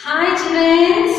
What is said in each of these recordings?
Hi childrens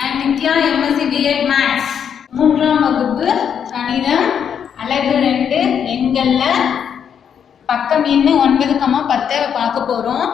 I Nithya MSc BEd maths மூன்றாம் வகுப்பு கணிதம் அழகு ரெண்டு எண்களில் பக்கம் எண்ணு ஒன்பது கமா பத்தை பார்க்க போகிறோம்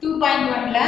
டூ பாயிண்ட் ஒன்ல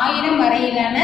ஆயிரம் வரையிலான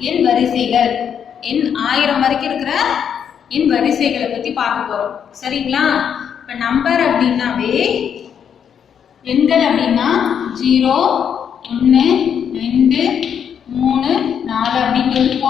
எண் வரிசைகள். எண் ஆயிரம் வரைக்கும் இருக்கிற எண் வரிசைகளை பற்றி பார்க்க போகிறோம் சரிங்களா? இப்போ நம்பர் அப்படின்னாவே எண்கள் அப்படின்னா ஜீரோ ஒன்று ரெண்டு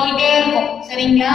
போயிட்டே இருக்கும். சரிங்களா?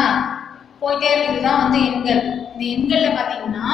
போயிட்டே இருக்கிறது தான் வந்து எண்கள். இந்த எண்களில் பார்த்தீங்கன்னா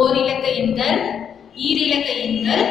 ஓரிலக்க எண்கள் ஈரிலக்க எண்கள்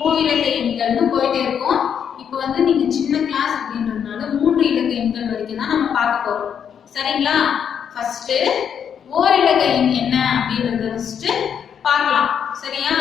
மூவிலக்க எண்கள்னு போயிட்டே இருக்கும். இப்போ வந்து நீங்கள் சின்ன கிளாஸ் அப்படின்றதுனால மூன்று இலக்க எண்கள் வரைக்கும் தான் நம்ம பார்க்க போகிறோம் சரிங்களா? ஃபர்ஸ்ட்டு ஓரிலக்க எண் என்ன அப்படின்றத ஃபர்ஸ்ட்டு பார்க்கலாம். சரியா?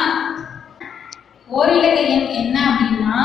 ஓரிலக்க எண் என்ன அப்படின்னா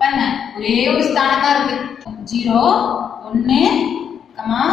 பாருங்க ஒரே ஒரு ஸ்தானம் தான் இருக்கு. ஜீரோ ஒன்று கமா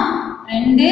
ரெண்டு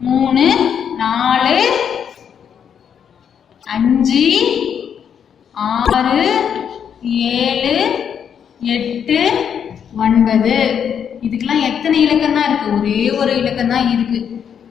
மூணு நாலு அஞ்சு ஆறு ஏழு எட்டு ஒன்பது. இதுக்கெல்லாம் எத்தனை இலக்கம் தான் இருக்கு? ஒரே ஒரு இலக்கம் தான் இருக்கு.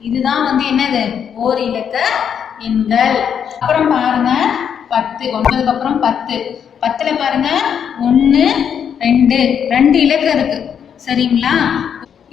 இதுதான் வந்து என்னது? ஓர் இலக்க எண்கள். அப்புறம் பாருங்க பத்து. ஒன்பதுக்கு அப்புறம் பத்து. பத்துல பாருங்க ஒன்று ரெண்டு. ரெண்டு இலக்கம் இருக்கு. சரிங்களா?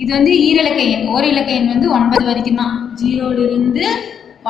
இது வந்து ஈரிலக்க எண் ஓர் இலக்க எண் வந்து ஒன்பது வரைக்கும்? தான் ஜீரோல இருந்து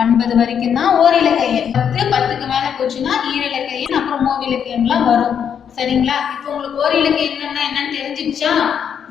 ஒன்பது வரைக்கும் தான் ஓர் இலக்க எண் பத்து பத்துக்கு மேல போச்சுன்னா ஈரிலக்க எண் அப்புறம் மூவிலக்க எண்லாம் வரும். சரிங்களா? இப்போ உங்களுக்கு ஓர் இலக்க எண்ணுன்னா என்னன்னு தெரிஞ்சுக்கிச்சா?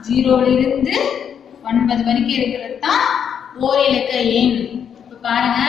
ஜீரோல இருந்து ஒன்பது வரைக்கும் இருக்கிறது தான் ஓர் இலக்க எண் இப்போ பாருங்க.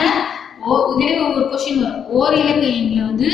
ஓ இதே ஒரு கொஸ்டின் வரும். ஓர் இலக்க எண்ணில் வந்து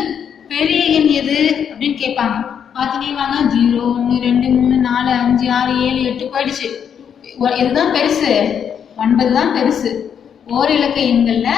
பெரிய எண் எது அப்படின்னு கேட்பாங்க. பார்த்துட்டே வாங்க. ஜீரோ ஒன்று ரெண்டு மூணு நாலு அஞ்சு ஆறு ஏழு எட்டு போயிடுச்சு. இதுதான் பெருசு. ஒன்பது தான் பெருசு. ஓர் இலக்க எண்கள்ல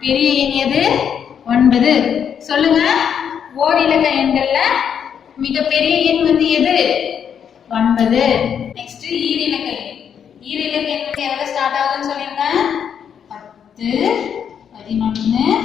பெரிய எண் எது? ஒன்பது. சொல்லுங்க. ஓர் இலக்க எண்கள்ல மிகப்பெரிய எண் வந்து எது? ஒன்பது. நெக்ஸ்ட் ஈரிலக்க எண். ஈரிலக்க எண் வந்து எவ்வளவு ஸ்டார்ட் ஆகுதுன்னு சொல்லிருங்க? பத்து பதினொன்று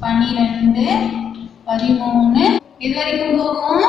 பன்னிரெண்டு பதிமூணு. இது வரைக்கும் போகும்?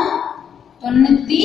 தொண்ணூத்தி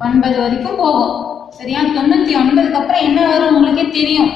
ஒன்பது வரைக்கும் போகும். சரியா? தொண்ணூத்தி ஒன்பதுக்கு அப்புறம் என்ன வரும் உங்களுக்கே தெரியும்.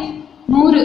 நூறு.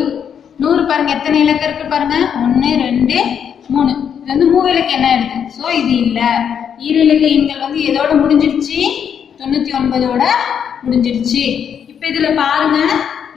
நூறு பாருங்க எத்தனை இலக்கம் இருக்கு பாருங்க? ஒன்று ரெண்டு மூணு. இது வந்து மூணு இலக்கு என்ன இருக்கு ஸோ இது இல்லை. ஈர இலக்க எண்கள் வந்து எதோட முடிஞ்சிருச்சு? தொண்ணூத்தி ஒன்பதோட முடிஞ்சிருச்சு. இப்போ இதுல பாருங்க.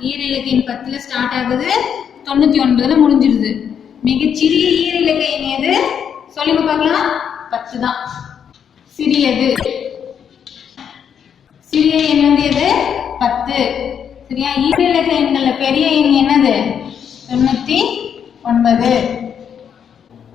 ஈர இலக்க எண் பத்துல ஸ்டார்ட் ஆகுது. தொண்ணூத்தி ஒன்பதுல முடிஞ்சிருது. மிகச்சிறிய ஈர இலக்க எண் எது? சொல்லுங்க பார்க்கலாம். பத்து தான் சிறியது. சிறிய எண் வந்து எது? பத்து. சரியா? ஈரிலக்க எண்கள்ல பெரிய எண் என்னது? தொண்ணூத்தி ஒன்பது.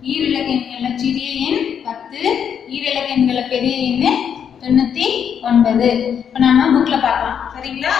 ஈரிலக்க எண்கள்ல சிறிய எண் பத்து. ஈரிலக்க எண்கள்ல பெரிய எண் தொண்ணூத்தி ஒன்பது. இப்போ நாம புக்ல பார்க்கலாம். சரிங்களா?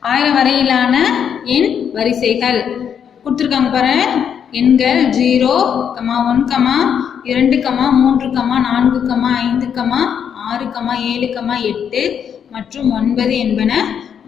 ஆயிரம் வரையிலான எண் வரிசைகள். கொடுத்துருக்காங்க பாரு. எண்கள் ஜீரோ கமா ஒன் கமா இரண்டு கமா மூன்று கமா நான்கு கமா ஐந்து கமா ஆறு கமா ஏழு கமா எட்டு மற்றும் ஒன்பது என்பன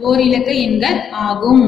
ஓரிலக்க எண்கள் ஆகும்.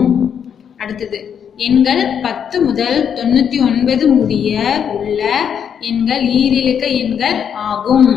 அடுத்தது எண்கள் பத்து முதல் தொண்ணூத்தி ஒன்பது முடிய உள்ள எண்கள் ஈரிலக்க எண்கள் ஆகும்.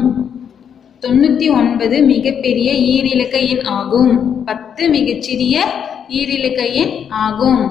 தொண்ணூத்தி ஒன்பது மிகப்பெரிய ஈரிலக்க எண் ஆகும். பத்து மிகச்சிறிய ஈரிலக்க எண் ஆகும்.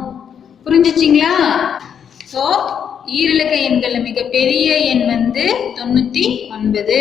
புரிஞ்சுச்சிங்களா? ஸோ ஈரிலக்க எண்கள் மிகப்பெரிய எண் வந்து தொண்ணூத்தி ஒன்பது.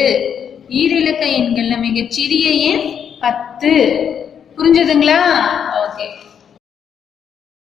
ஈரிலக்க எண்கள்ல மிகச்சிறிய எண் பத்து. புரிஞ்சதுங்களா? ஓகே.